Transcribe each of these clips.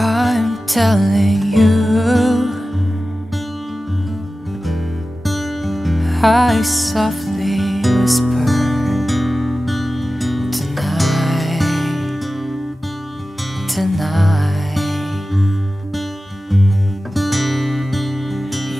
I'm telling you. I softly whisper Tonight Tonight.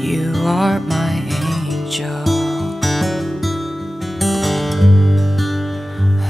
You are my angel.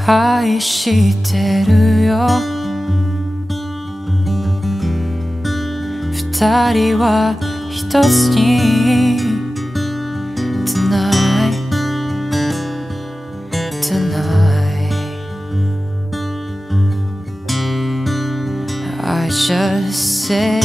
愛してるよ二人は一つに Tonight Tonight I just say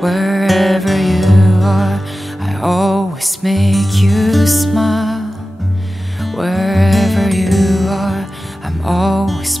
Wherever you are I always make you smile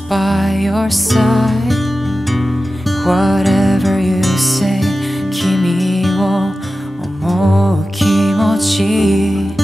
by your side Whatever you say 君を思う気持ち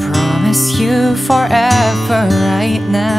Promise you forever right now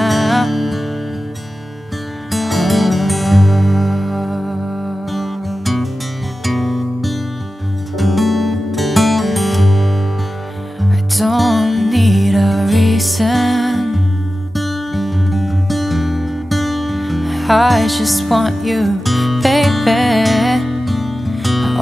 I just want you, baby.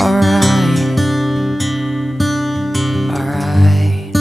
Alright, alright.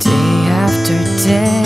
Day after day,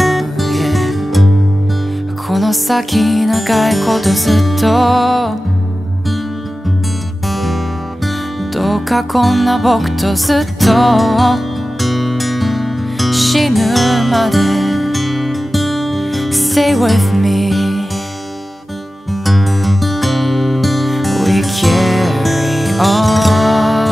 oh yeah. この先長いことずっとどうかこんな僕とずっと死ぬまで Stay with me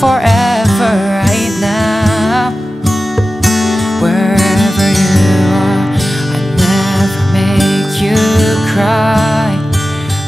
forever right now. Wherever you are I'd never make you cry.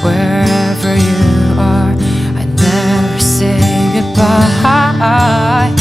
Wherever you are I'd never say goodbye.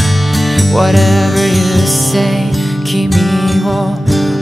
Whatever you say Kimi wo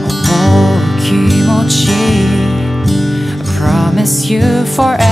omou kimochi I promise you forever.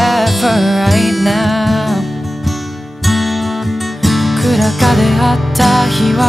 中で会った日は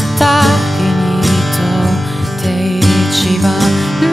二人にとって一番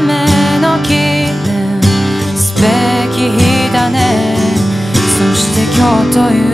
目の記念すべき日だね。そして今日という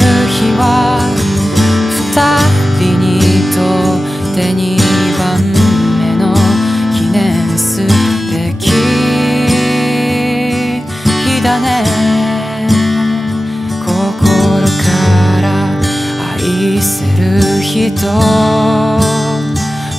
愛せる人。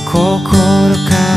心から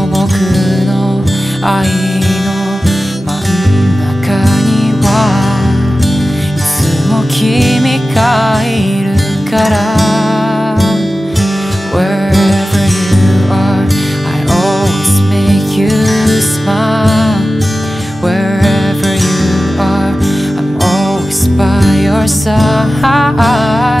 high.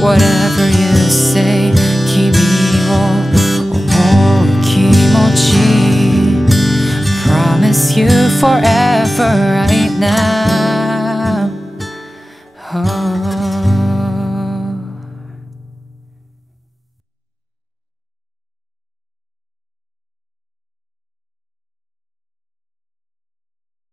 Whatever you say. Promise you forever right now.